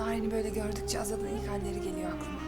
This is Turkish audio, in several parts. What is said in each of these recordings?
Narin'i böyle gördükçe Azad'ın ilk halleri geliyor aklıma.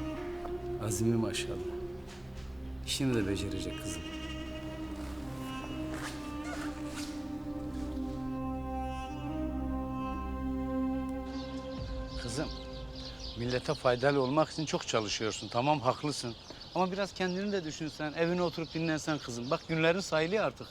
Azimi maşallah. İşini de becerecek kızım. Kızım, millete faydalı olmak için çok çalışıyorsun. Tamam haklısın. Ama biraz kendini de düşünsen, evine oturup dinlensen kızım. Bak günlerin sayılı artık.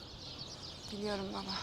Biliyorum baba.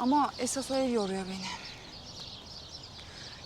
Ama esas o ev yoruyor beni.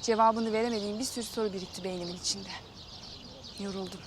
Cevabını veremediğim bir sürü soru birikti beynimin içinde. Yoruldum.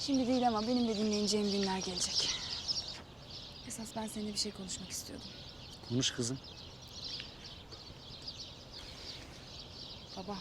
Şimdi değil ama benim de dinleneceğim günler gelecek. Esas ben seninle bir şey konuşmak istiyordum. Konuş kızım. Baba,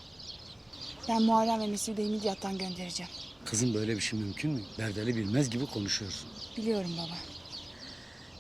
ben Muharrem ve Mesude'yi Midyat'tan göndereceğim. Kızım böyle bir şey mümkün mü? Berdeli bilmez gibi konuşuyorsun. Biliyorum baba.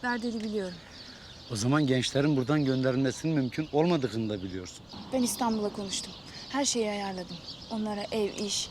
Verdeli biliyorum. O zaman gençlerin buradan gönderilmesinin mümkün olmadığını da biliyorsun. Ben İstanbul'a konuştum. Her şeyi ayarladım. Onlara ev, iş.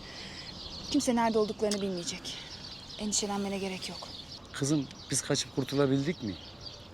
Kimse nerede olduklarını bilmeyecek. Endişelenmene gerek yok. Kızım biz kaçıp kurtulabildik mi?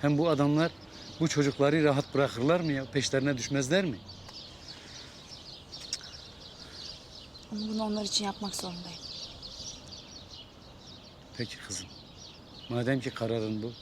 Hem bu adamlar bu çocukları rahat bırakırlar mı ya? Peşlerine düşmezler mi? Ama bunu onlar için yapmak zorundayım. Peki kızım. Madem ki kararın bu,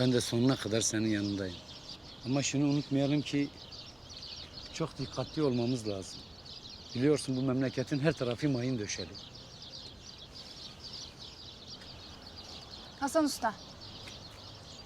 ben de sonuna kadar senin yanındayım. Ama şunu unutmayalım ki çok dikkatli olmamız lazım. Biliyorsun bu memleketin her tarafı mayın döşeli. Hasan Usta,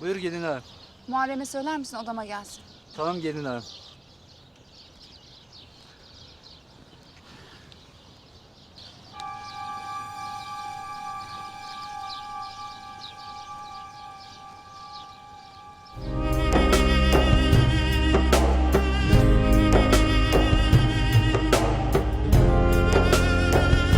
Buyur gelin ağam. Muharrem'e söyler misin odama gelsin? Tamam gelin ağam.